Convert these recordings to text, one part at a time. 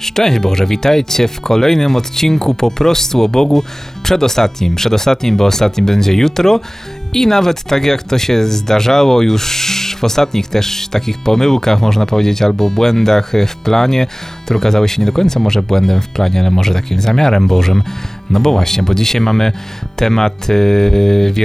Szczęść Boże, witajcie w kolejnym odcinku po prostu o Bogu, przedostatnim, przedostatnim, bo ostatnim będzie jutro i nawet tak jak to się zdarzało już w ostatnich też takich pomyłkach, można powiedzieć, albo błędach w planie, które okazały się nie do końca może błędem w planie, ale może takim zamiarem Bożym. No bo właśnie, bo dzisiaj mamy temat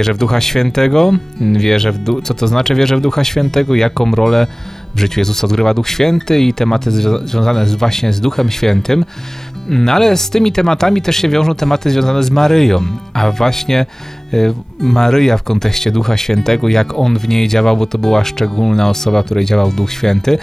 yy, w Ducha Świętego, wierzę w du- co to znaczy wierzę w Ducha Świętego, jaką rolę w życiu Jezusa odgrywa Duch Święty i tematy związane z, właśnie z Duchem Świętym. No ale z tymi tematami też się wiążą tematy związane z Maryją, a właśnie y, Maryja w kontekście Ducha Świętego, jak on w niej działał, bo to była szczególna osoba, której działał Duch Święty.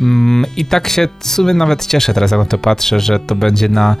Mm, I tak się w sumie nawet cieszę teraz, jak na to patrzę, że to będzie na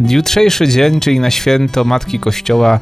jutrzejszy dzień, czyli na święto Matki Kościoła,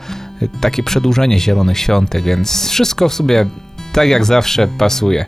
takie przedłużenie Zielonych Świątek, więc wszystko w sobie tak jak zawsze pasuje.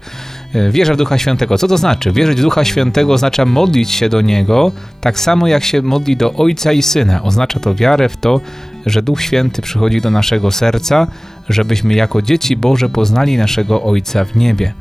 E, wierzę w Ducha Świętego. Co to znaczy? Wierzyć w Ducha Świętego oznacza modlić się do Niego, tak samo jak się modli do Ojca i Syna. Oznacza to wiarę w to, że Duch Święty przychodzi do naszego serca, żebyśmy jako dzieci Boże poznali naszego Ojca w niebie.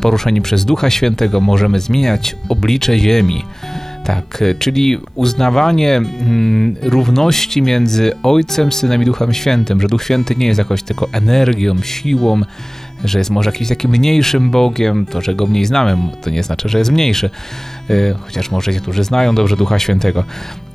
Poruszeni przez Ducha Świętego możemy zmieniać oblicze ziemi. Tak, e, czyli uznawanie mm, równości między Ojcem, Synem i Duchem Świętym, że Duch Święty nie jest jakoś tylko energią, siłą, że jest może jakimś takim mniejszym Bogiem, to, że go mniej znamy, to nie znaczy, że jest mniejszy. Y, chociaż może niektórzy znają dobrze Ducha Świętego.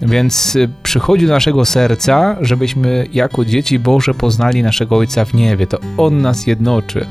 Więc y, przychodzi do naszego serca, żebyśmy jako dzieci Boże poznali naszego Ojca w niebie. To On nas jednoczy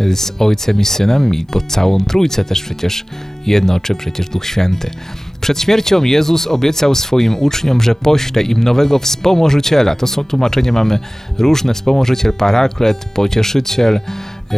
y, z Ojcem i Synem i po całą Trójcę też przecież jednoczy przecież Duch Święty. Przed śmiercią Jezus obiecał swoim uczniom, że pośle im nowego wspomożyciela. To są tłumaczenia, mamy różne, wspomożyciel, paraklet, pocieszyciel,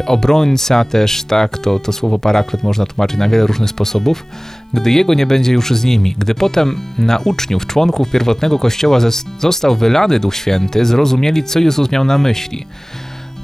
obrońca też, tak, to, to słowo paraklet można tłumaczyć na wiele różnych sposobów, gdy jego nie będzie już z nimi. Gdy potem na uczniów, członków pierwotnego kościoła został wylany Duch Święty, zrozumieli, co Jezus miał na myśli.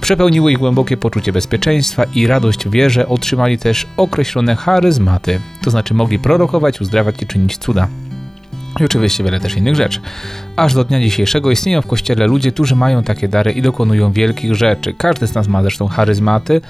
Przepełniło ich głębokie poczucie bezpieczeństwa i radość w wierze, otrzymali też określone charyzmaty, to znaczy mogli prorokować, uzdrawiać i czynić cuda. I oczywiście wiele też innych rzeczy. Aż do dnia dzisiejszego istnieją w kościele ludzie, którzy mają takie dary i dokonują wielkich rzeczy. Każdy z nas ma zresztą charyzmaty.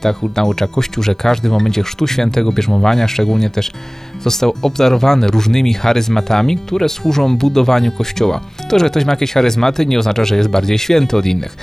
Tak naucza Kościół, że każdy w momencie chrztu świętego bierzmowania szczególnie też został obdarowany różnymi charyzmatami, które służą budowaniu Kościoła. To, że ktoś ma jakieś charyzmaty nie oznacza, że jest bardziej święty od innych.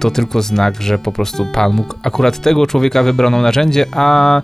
To tylko znak, że po prostu Pan mógł akurat tego człowieka wybrano narzędzie, a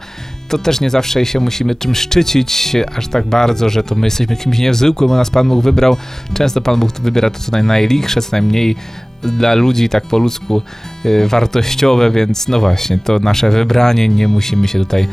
to też nie zawsze się musimy czym szczycić aż tak bardzo, że to my jesteśmy kimś niezwykłym, bo nas Pan Bóg wybrał. Często Pan Bóg wybiera to, co najlichsze, co najmniej dla ludzi tak po ludzku y, wartościowe, więc no właśnie, to nasze wybranie, nie musimy się tutaj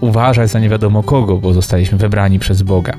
uważać za nie wiadomo kogo, bo zostaliśmy wybrani przez Boga.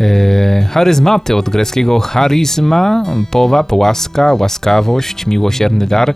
Y, charyzmaty od greckiego charizma, powa, łaska, łaskawość, miłosierny dar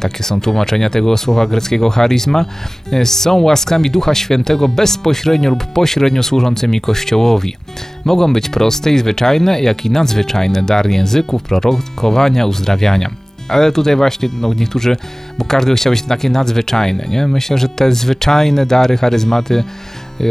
takie są tłumaczenia tego słowa greckiego charizma, e, są łaskami Ducha Świętego bezpośrednio lub pośrednio służącymi Kościołowi. Mogą być proste i zwyczajne, jak i nadzwyczajne, dar języków, prorokowania, uzdrawiania. Ale tutaj właśnie no, niektórzy, bo każdy chciał być takie nadzwyczajne, nie? Myślę, że te zwyczajne dary, charyzmaty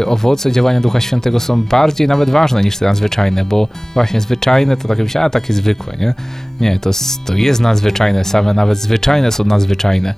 owoce działania Ducha Świętego są bardziej nawet ważne niż te nadzwyczajne, bo właśnie zwyczajne to takie myślę, a takie zwykłe, nie? Nie, to, to jest nadzwyczajne, same nawet zwyczajne są nadzwyczajne.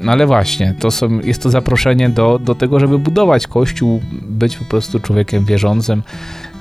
No ale właśnie, to są, jest to zaproszenie do, do tego, żeby budować Kościół, być po prostu człowiekiem wierzącym.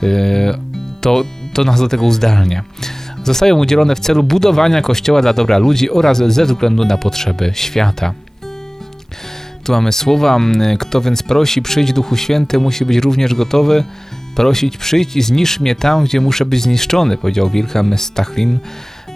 Yy, to, to nas do tego uzdalnia. Zostają udzielone w celu budowania Kościoła dla dobra ludzi oraz ze względu na potrzeby świata. Mamy słowa, kto więc prosi, przyjdź Duchu Święty, musi być również gotowy prosić, przyjdź i zniszcz mnie tam, gdzie muszę być zniszczony, powiedział Wilhelm Stachlin,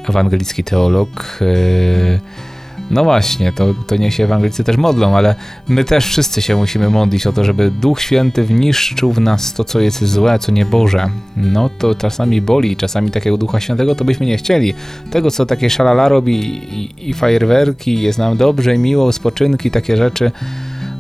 ewangelicki teolog. Yy no właśnie, to, to niech się Ewangelicy też modlą, ale my też wszyscy się musimy modlić o to, żeby Duch Święty wniszczył w nas to, co jest złe, co nieboże. No to czasami boli, czasami takiego Ducha Świętego to byśmy nie chcieli. Tego, co takie szalala robi i, i fajerwerki, jest nam dobrze i miło, spoczynki, takie rzeczy,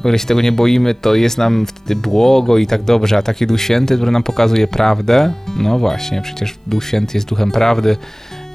o ile się tego nie boimy, to jest nam wtedy błogo i tak dobrze, a taki Duch Święty, który nam pokazuje prawdę, no właśnie, przecież Duch Święty jest Duchem Prawdy,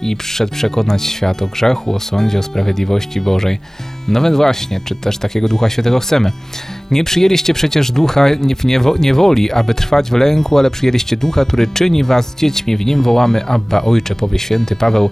i przyszedł przekonać świat o grzechu, o sądzie, o sprawiedliwości Bożej. No więc właśnie, czy też takiego Ducha Świętego chcemy. Nie przyjęliście przecież ducha w niewoli, aby trwać w lęku, ale przyjęliście ducha, który czyni was dziećmi. W nim wołamy Abba Ojcze, powie święty Paweł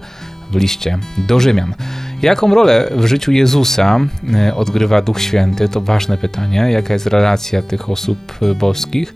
w liście do Rzymian. Jaką rolę w życiu Jezusa e, odgrywa Duch Święty? To ważne pytanie. Jaka jest relacja tych osób boskich?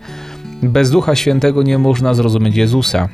Bez Ducha Świętego nie można zrozumieć Jezusa.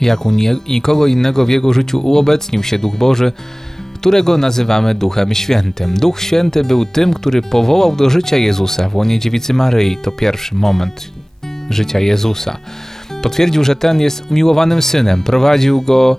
Jak u nikogo innego w jego życiu uobecnił się Duch Boży, którego nazywamy Duchem Świętym. Duch Święty był tym, który powołał do życia Jezusa w łonie dziewicy Maryi. To pierwszy moment życia Jezusa. Potwierdził, że ten jest umiłowanym synem, prowadził go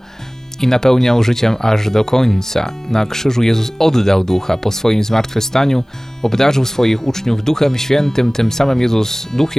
i napełniał życiem aż do końca. Na krzyżu Jezus oddał ducha. Po swoim zmartwychwstaniu, obdarzył swoich uczniów Duchem Świętym, tym samym, Jezus, duch,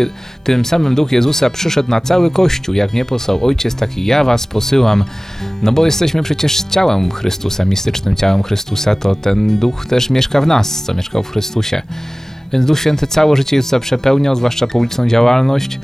tym samym Duch Jezusa przyszedł na cały Kościół, jak nie posłał Ojciec, taki ja was posyłam, no bo jesteśmy przecież ciałem Chrystusa, mistycznym ciałem Chrystusa, to ten Duch też mieszka w nas, co mieszkał w Chrystusie. Więc Duch Święty całe życie Jezusa przepełniał, zwłaszcza publiczną działalność,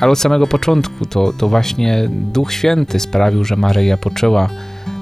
ale od samego początku to, to właśnie Duch Święty sprawił, że Maryja poczęła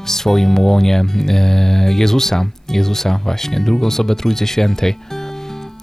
w swoim łonie e, Jezusa, Jezusa właśnie, drugą osobę Trójcy Świętej.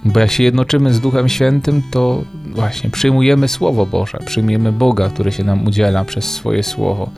Bo jak się jednoczymy z Duchem Świętym, to właśnie przyjmujemy Słowo Boże, przyjmujemy Boga, który się nam udziela przez swoje Słowo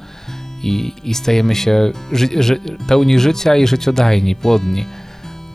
i, i stajemy się ży, ży, pełni życia i życiodajni, płodni.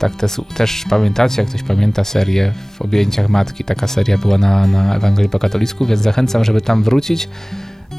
Tak też, też pamiętacie, jak ktoś pamięta serię w objęciach matki, taka seria była na, na Ewangelii po katolicku, więc zachęcam, żeby tam wrócić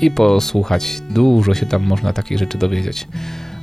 i posłuchać. Dużo się tam można takich rzeczy dowiedzieć.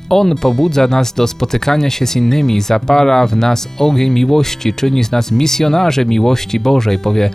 On pobudza nas do spotykania się z innymi, zapala w nas ogień miłości, czyni z nas misjonarzy miłości Bożej, powie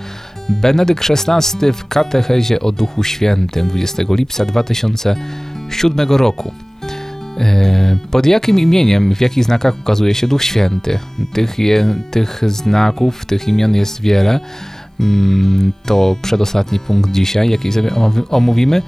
Benedykt XVI w katechezie o Duchu Świętym 20 lipca 2007 roku. E, pod jakim imieniem, w jakich znakach ukazuje się Duch Święty? Tych, je, tych znaków, tych imion jest wiele. Mm, to przedostatni punkt dzisiaj, jaki sobie omówimy.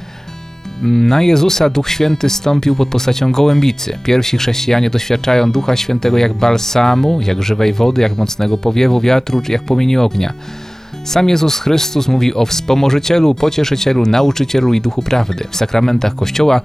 Na Jezusa Duch Święty stąpił pod postacią gołębicy. Pierwsi chrześcijanie doświadczają Ducha Świętego jak balsamu, jak żywej wody, jak mocnego powiewu wiatru, czy jak płomieni ognia. Sam Jezus Chrystus mówi o wspomożycielu, pocieszycielu, nauczycielu i duchu prawdy. W sakramentach Kościoła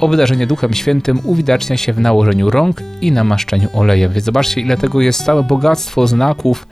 obdarzenie Duchem Świętym uwidacznia się w nałożeniu rąk i namaszczeniu olejem. Więc zobaczcie, ile tego jest całe bogactwo znaków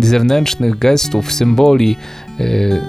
zewnętrznych, gestów, symboli, yy,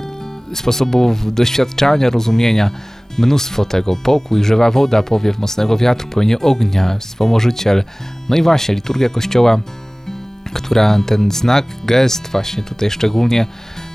sposobów doświadczania, rozumienia. Mnóstwo tego. Pokój, żywa woda, powiew mocnego wiatru, płynie ognia, wspomożyciel. No i właśnie, liturgia Kościoła, która ten znak, gest właśnie tutaj szczególnie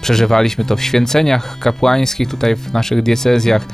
przeżywaliśmy to w święceniach kapłańskich tutaj w naszych diecezjach,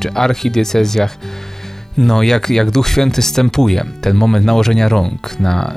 czy archidiecezjach, no jak, jak Duch Święty stępuje ten moment nałożenia rąk na,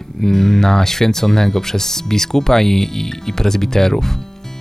na święconego przez biskupa i, i, i prezbiterów.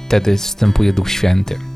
Wtedy wstępuje Duch Święty.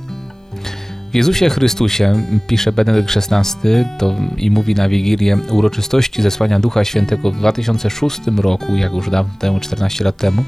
W Jezusie Chrystusie, pisze Benedykt XVI to, i mówi na Wigilię uroczystości zesłania Ducha Świętego w 2006 roku, jak już dawno temu, 14 lat temu,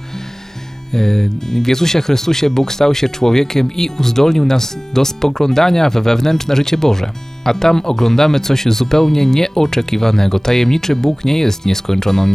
w Jezusie Chrystusie Bóg stał się człowiekiem i uzdolnił nas do spoglądania we wewnętrzne życie Boże. A tam oglądamy coś zupełnie nieoczekiwanego. Tajemniczy Bóg nie jest nieskończoną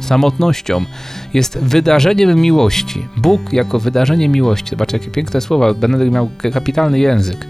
samotnością, jest wydarzeniem miłości. Bóg jako wydarzenie miłości. Zobaczcie, jakie piękne słowa. Benedykt miał kapitalny język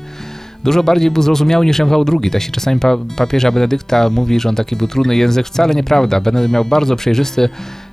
dużo bardziej był zrozumiały niż Jan Paweł II. Tak się czasami pa papieża Benedykta mówi, że on taki był trudny język. Wcale nieprawda. Benedykt miał bardzo przejrzysty,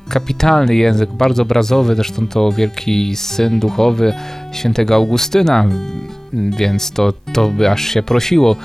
kapitalny język, bardzo obrazowy. Zresztą to wielki syn duchowy świętego Augustyna, więc to, to by aż się prosiło.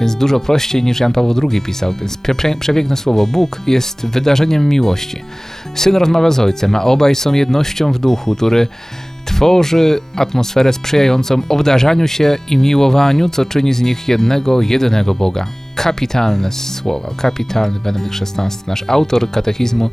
Więc dużo prościej niż Jan Paweł II pisał. Więc prze słowo. Bóg jest wydarzeniem miłości. Syn rozmawia z ojcem, a obaj są jednością w duchu, który tworzy atmosferę sprzyjającą obdarzaniu się i miłowaniu, co czyni z nich jednego, jedynego Boga. Kapitalne słowa, kapitalny Benedykt XVI, nasz autor katechizmu,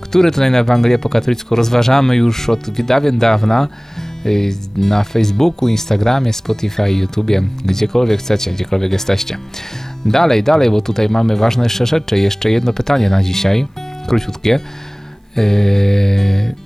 który tutaj na Ewangelię po katolicku rozważamy już od dawien dawna y, na Facebooku, Instagramie, Spotify, YouTubie, gdziekolwiek chcecie, gdziekolwiek jesteście. Dalej, dalej, bo tutaj mamy ważne jeszcze rzeczy. Jeszcze jedno pytanie na dzisiaj, króciutkie. Yy,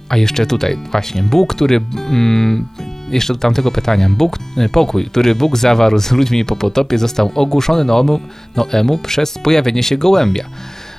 a jeszcze tutaj, właśnie, Bóg, który. Mm, jeszcze do tamtego pytania. Bóg, y, pokój, który Bóg zawarł z ludźmi po potopie, został ogłuszony Noemu, Noemu przez pojawienie się gołębia.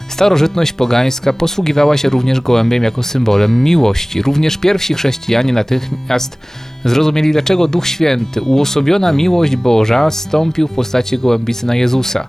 Starożytność pogańska posługiwała się również gołębiem jako symbolem miłości. Również pierwsi chrześcijanie natychmiast zrozumieli, dlaczego Duch Święty, uosobiona miłość Boża, stąpił w postaci gołębicy na Jezusa,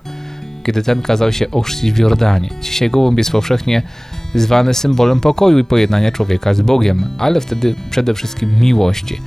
kiedy ten kazał się ochrzcić w Jordanie. Dzisiaj gołąb jest powszechnie zwany symbolem pokoju i pojednania człowieka z Bogiem, ale wtedy przede wszystkim miłości.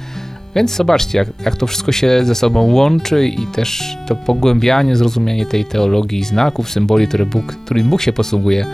Więc zobaczcie, jak, jak to wszystko się ze sobą łączy i też to pogłębianie, zrozumienie tej teologii, znaków, symboli, które Bóg, którym Bóg się posługuje,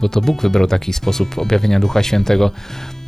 bo to Bóg wybrał taki sposób objawienia Ducha Świętego.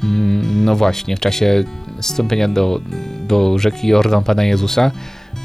Mm, no właśnie, w czasie wstąpienia do, do rzeki Jordan Pana Jezusa,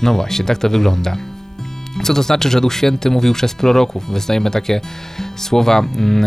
No właśnie, tak to wygląda. Co to znaczy, że Duch Święty mówił przez proroków? Wyznajemy takie słowa mm,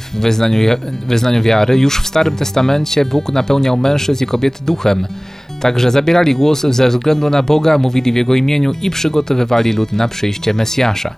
w wyznaniu, wyznaniu wiary. Już w Starym Testamencie Bóg napełniał mężczyzn i kobiety duchem. Także zabierali głos ze względu na Boga, mówili w Jego imieniu i przygotowywali lud na przyjście Mesjasza.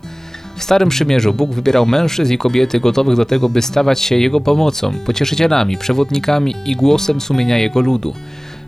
W Starym Przymierzu Bóg wybierał mężczyzn i kobiety gotowych do tego, by stawać się Jego pomocą, pocieszycielami, przewodnikami i głosem sumienia Jego ludu.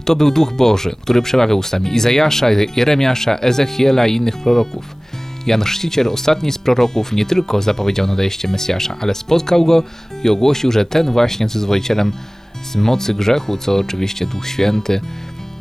To był Duch Boży, który przemawiał ustami Izajasza, Jeremiasza, Ezechiela i innych proroków. Jan Chrzciciel, ostatni z proroków, nie tylko zapowiedział nadejście Mesjasza, ale spotkał go i ogłosił, że ten właśnie jest z mocy grzechu, co oczywiście Duch Święty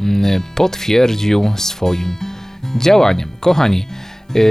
mm, potwierdził swoim działaniem. Kochani, yy,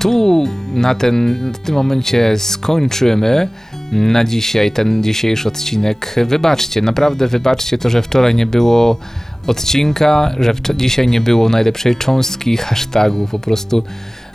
tu na ten, w tym momencie skończymy na dzisiaj ten dzisiejszy odcinek. Wybaczcie, naprawdę wybaczcie to, że wczoraj nie było odcinka, że dzisiaj nie było najlepszej cząstki hashtagu. Po prostu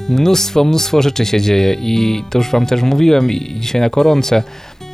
mnóstwo, mnóstwo rzeczy się dzieje i to już Wam też mówiłem i dzisiaj na koronce.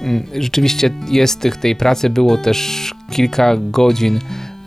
Mm, rzeczywiście jest tych, tej pracy było też kilka godzin,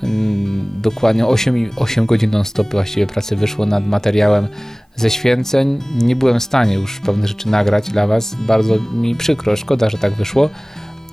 mm, dokładnie 8, 8 godzin non-stop właściwie pracy wyszło nad materiałem ze święceń. Nie byłem w stanie już pewne rzeczy nagrać dla Was. Bardzo mi przykro, szkoda, że tak wyszło,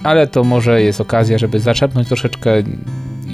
ale to może jest okazja, żeby zaczepnąć troszeczkę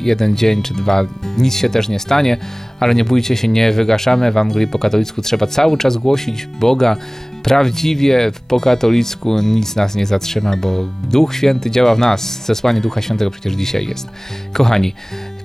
jeden dzień czy dwa, nic się też nie stanie, ale nie bójcie się, nie wygaszamy. W Anglii po katolicku trzeba cały czas głosić Boga prawdziwie po katolicku nic nas nie zatrzyma, bo Duch Święty działa w nas. Zesłanie Ducha Świętego przecież dzisiaj jest. Kochani,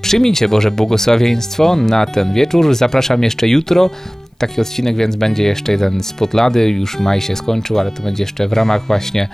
przyjmijcie Boże błogosławieństwo na ten wieczór. Zapraszam jeszcze jutro. Taki odcinek, więc będzie jeszcze jeden spod lady. Już maj się skończył, ale to będzie jeszcze w ramach właśnie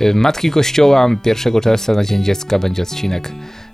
y, Matki Kościoła. 1 czerwca na Dzień Dziecka będzie odcinek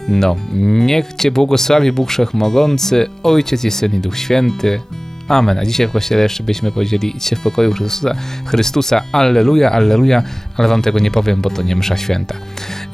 no, niech Cię błogosławi Bóg Wszechmogący, Ojciec i Syn i Duch Święty. Amen. A dzisiaj w kościele jeszcze byśmy powiedzieli idźcie w pokoju Chrystusa, Chrystusa, Alleluja, Alleluja, ale wam tego nie powiem, bo to nie msza święta.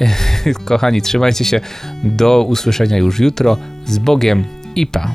Kochani, trzymajcie się. Do usłyszenia już jutro. Z Bogiem i pa.